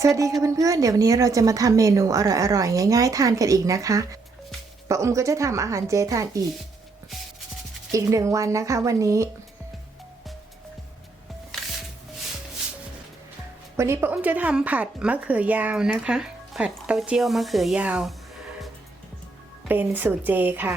ๆ เดี๋ยววันนี้เราจะมาทำเมนูอร่อยๆ ง่าย ๆ ทานกันอีกนะคะป้าอุ้มก็จะทำอาหารเจทานอีก อีกหนึ่งวันนะคะวันนี้ วันนี้ป้าอุ้มจะทำผัดมะเขือยาวนะคะ ผัดเต้าเจี้ยวมะเขือยาว เป็นสูตรเจค่ะ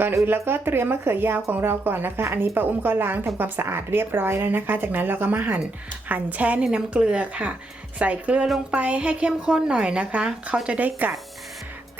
ก่อนอื่นเราก็เตรียมมะเขือยาวของเราก่อนนะคะ อันนี้ป้าอุ้มก็ล้างทำความสะอาดเรียบร้อยแล้วนะคะ จากนั้นเราก็มาหั่นหั่นแช่ในน้ำเกลือค่ะ ใส่เกลือลงไปให้เข้มข้นหน่อยนะคะ เขาจะได้กัด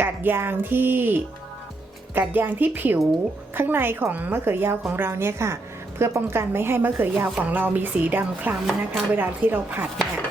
กัดยางที่กัดยางที่ผิวข้างในของมะเขือยาวของเราเนี่ยค่ะ เพื่อป้องกันไม่ให้มะเขือยาวของเรามีสีดำคล้ำนะคะ เวลาที่เราผัดเนี่ย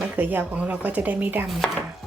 มะเขือยาวของเราก็จะได้ไม่ดำค่ะ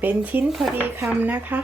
เป็นชิ้นพอดีคำนะคะ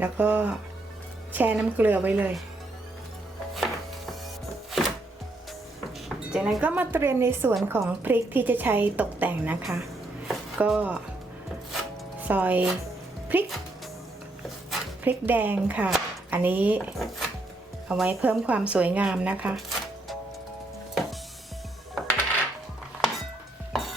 แล้วก็แช่น้ำเกลือไว้เลย จากนั้นก็มาเตรียมในส่วนของพริกที่จะใช้ตกแต่งนะคะ ก็ซอยพริก พริกแดงค่ะ อันนี้เอาไว้เพิ่มความสวยงามนะคะ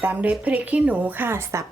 ตามด้วยพริกขี้หนูค่ะสับ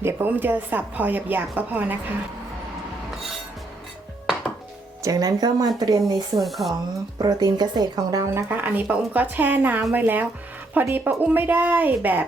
เดี๋ยวป้าอุ้มจะสับพอหยาบๆก็พอนะคะ จากนั้นก็มาเตรียมในส่วนของโปรตีนเกษตรของเรานะคะ อันนี้ป้าอุ้มก็แช่น้ำไว้แล้ว พอดีป้าอุ้มไม่ได้แบบ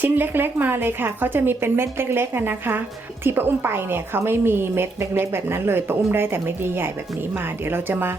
ชิ้นเล็กๆมาเลยค่ะ เขาจะมีเป็นเม็ดเล็กๆกันนะคะ ที่ป้าอุ้มไปเนี่ยเขาไม่มีเม็ดเล็ก ๆ แบบนั้นเลยป้าอุ้มได้แต่เม็ดใหญ่ๆแบบนี้มา เดี๋ยวเราจะมา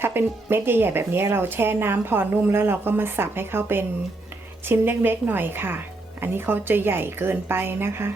ถ้าเป็นเม็ดใหญ่ๆแบบนี้เราแช่น้ำพอนุ่มแล้วเราก็มาสับให้เขาเป็นชิ้นเล็กๆหน่อยค่ะ อันนี้เขาจะใหญ่เกินไปนะคะ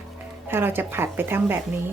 ถ้าเราจะผัดไปทั้งแบบนี้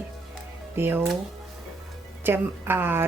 เดี๋ยวจะ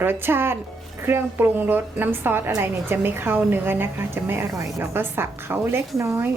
รสชาติเครื่องปรุงรสน้ำซอสอะไรเนี่ยจะไม่เข้าเนื้อนะคะ จะไม่อร่อย เราก็สับเขาเล็กน้อย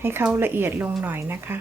ให้เขาละเอียดลงหน่อยนะคะ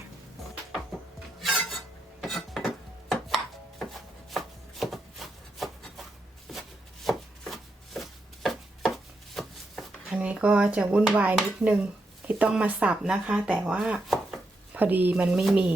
อันนี้ก็จะวุ่นวายนิดนึงที่ต้องมาสับนะคะ แต่ว่า พอดีมันไม่มี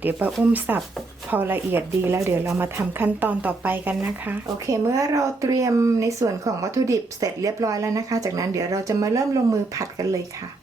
เดี๋ยวป้าอุ้มสับพอละเอียดดีแล้วเดี๋ยวเรามาทำขั้นตอนต่อไปกันนะคะ โอเค เมื่อเราเตรียมในส่วนของวัตถุดิบเสร็จเรียบร้อยแล้วนะคะ จากนั้นเดี๋ยวเราจะมาเริ่มลงมือผัดกันเลยค่ะ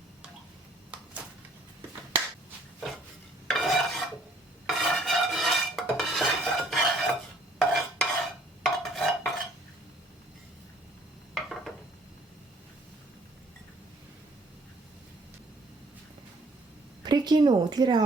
ริกขี้หนูที่เรา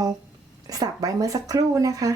สับไว้เมื่อสักครู่นะคะ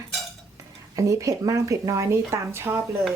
อันนี้เผ็ดมากเผ็ดน้อยนี่ตามชอบเลย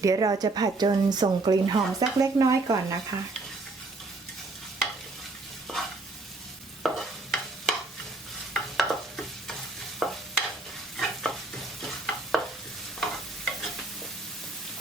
เดี๋ยวเราจะผัดจนส่งกลิ่นหอมสักเล็กน้อยก่อนนะคะ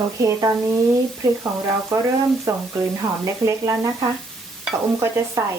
โอเค ตอนนี้พริกของเราก็เริ่มส่งกลิ่นหอมเล็กๆแล้วนะคะป้าอุ้มก็จะใส่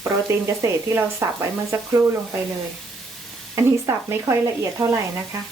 โปรตีนเกษตรที่เราสับไว้เมื่อสักครู่ลงไปเลย อันนี้สับไม่ค่อยละเอียดเท่าไหร่นะคะ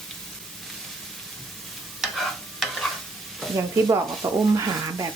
อย่างที่บอกป้าอุ้มหาแบบ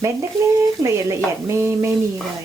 เม็ดเล็กๆละเอียดละเอียดไม่ไม่มีเลย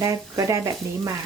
ได้ก็ได้แบบนี้มา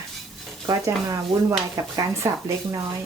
ก็จะมาวุ่นวายกับการสับเล็กน้อย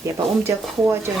เดี๋ยวป้าอุ้มจะคั่วจน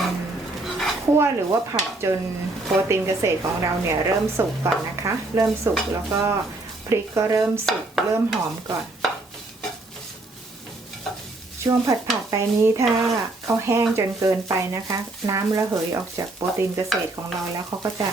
คั่วหรือว่าผัดจนโปรตีนเกษตรของเราเนี่ยเริ่มสุกก่อนนะคะ เริ่มสุกแล้วก็พริกก็เริ่มสุกเริ่มหอมก่อน ช่วงผัดผัดไปนี้ถ้าเขาแห้งจนเกินไปนะคะ น้ำระเหยออกจากโปรตีนเกษตรของเราแล้วเขาก็จะ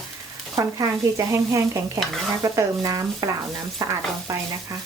ค่อนข้างที่จะแห้งๆแข็งๆนะคะ ก็เติมน้ำเปล่าน้ำสะอาดลงไปนะคะ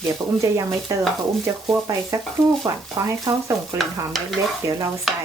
เดี๋ยวป้าอุ้มจะยังไม่เติมป้าอุ้มจะคั่วไปสักครู่ก่อนพอให้เขาส่งกลิ่นหอมเล็กๆ เดี๋ยวเราใส่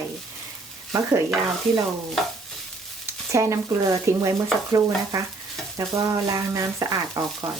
มะเขือยาวที่เราแช่น้ำเกลือทิ้งไว้เมื่อสักครู่นะคะ แล้วก็ล้างน้ำสะอาดออกก่อน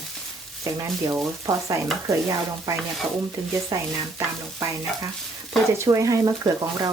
จากนั้นเดี๋ยวพอใส่มะเขือยาวลงไปเนี่ยป้าอุ้มถึงจะใส่น้ำตามลงไปนะคะ เพื่อจะช่วยให้มะเขือของเรา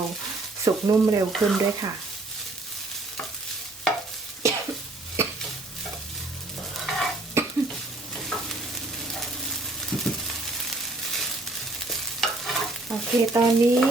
สุกนุ่มเร็วขึ้นด้วยค่ะโอเค ตอนนี้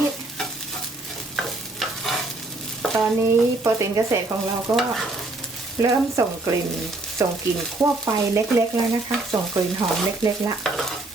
ตอนนี้โปรตีนเกษตรของเราก็เริ่มส่งกลิ่น ส่งกลิ่นคั่วไฟเล็ก ๆ แล้วนะคะ ส่งกลิ่นหอมเล็ก ๆ ละ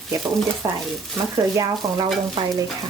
เดี๋ยวป้าอุ้มจะใส่มะเขือยาวของเราลงไปเลยค่ะ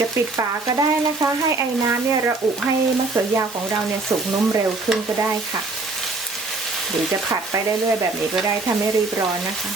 จะปิดฝาก็ได้นะคะ ให้ไอ้น้ำเนี่ยระอุให้มะเขือยาวของเราเนี่ยสุกนุ่มเร็วขึ้นก็ได้ค่ะ หรือจะผัดไปเรื่อยๆแบบนี้ก็ได้ถ้าไม่รีบร้อนนะคะ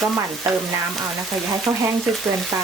ก็หมั่นเติมน้ำเอานะคะ อย่าให้เขาแห้งจนเกินไป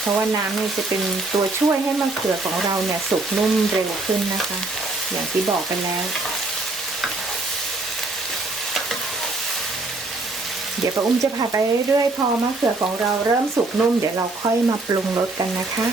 เพราะว่าน้ำนี่จะเป็นตัวช่วยให้มะเขือของเราเนี่ยสุกนุ่มเร็วขึ้นนะคะ อย่างที่บอกกันแล้ว เดี๋ยวป้าอุ้มจะผัดไปเรื่อยๆพอมะเขือของเราเริ่มสุกนุ่ม เดี๋ยวเราค่อยมาปรุงรสกันนะคะ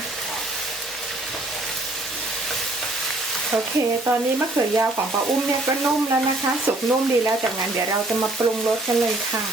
โอเค ตอนนี้มะเขือยาวของป้าอุ้มเนี่ยก็นุ่มแล้วนะคะ สุกนุ่มดีแล้วจากนั้นเดี๋ยวเราจะมาปรุงรสกันเลยค่ะ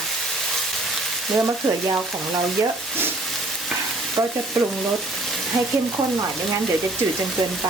เนื้อมะเขือยาวของเราเยอะ ก็จะปรุงรสให้เข้มข้นหน่อยไม่งั้นเดี๋ยวจะจืดจนเกินไป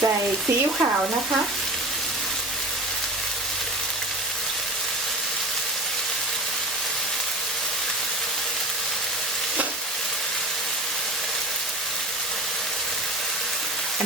ใส่ซีอิ๊วขาวนะคะ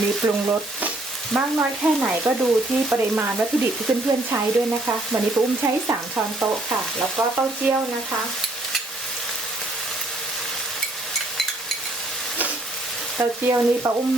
นนี้ปรุงรสมากน้อยแค่ไหนก็ดูที่ปริมาณวัตถุดิบที่เพื่อนๆใช้ด้วยนะคะ วันนี้ป้าอุ้มใช้สามช้อนโต๊ะค่ะ แล้วก็เต้าเจี้ยวนะคะ เต้าเจี้ยวนี่ป้าอุ้ม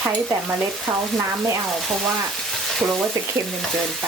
ใช้แต่เมล็ดเขาน้ำไม่เอา เพราะว่ากลัวว่าจะเค็มจนเกินไป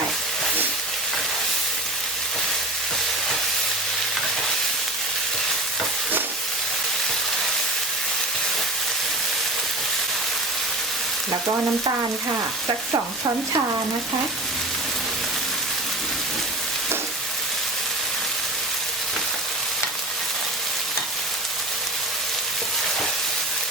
แล้วก็น้ำตาลค่ะ สักสองช้อนชานะคะ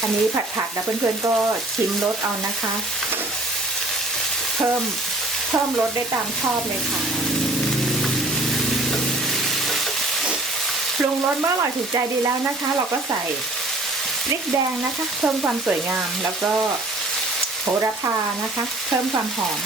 อันนี้ผัดๆแล้วเพื่อนๆก็ชิมรสเอานะคะ เพิ่มเพิ่มรสได้ตามชอบเลยค่ะปรุงรสเมื่ออร่อยถูกใจดีแล้วนะคะ เราก็ใส่พริกแดงนะคะ เพิ่มความสวยงามแล้วก็ โหระพานะคะ เพิ่มความหอม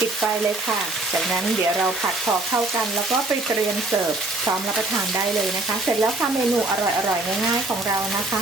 ปิดไฟเลยค่ะ จากนั้นเดี๋ยวเราผัดพอเข้ากัน แล้วก็ไปเตรียมเสิร์ฟพร้อมรับประทานได้เลยนะคะ เสร็จแล้วค่ะเมนูอร่อยๆง่ายๆของเรานะคะ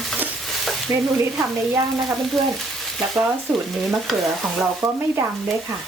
เมนูนี้ทำในย่างนะคะเพื่อนๆ แล้วก็สูตรนี้มะเขือของเราก็ไม่ดำด้วยค่ะ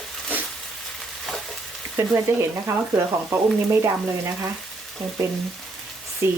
เพื่อนๆจะเห็นนะคะมะเขือของป้าอุ้มนี่ไม่ดำเลยนะคะยังเป็น สี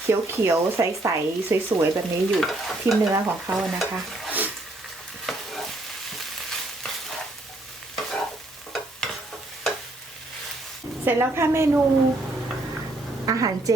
เขียวๆ ใสๆ สวยๆ แบบนี้อยู่ที่เนื้อของเขานะคะ เสร็จแล้วค่ะเมนู อาหารเจ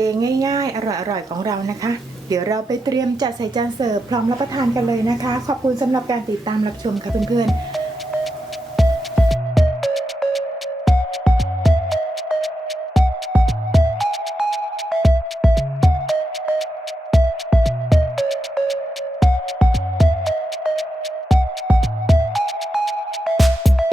ง่ายๆ อร่อยๆ ของเรานะคะ เดี๋ยวเราไปเตรียมจัดใส่จานเสิร์ฟพร้อมรับประทานกันเลยนะคะ ขอบคุณสำหรับการติดตามรับชมค่ะเพื่อนๆ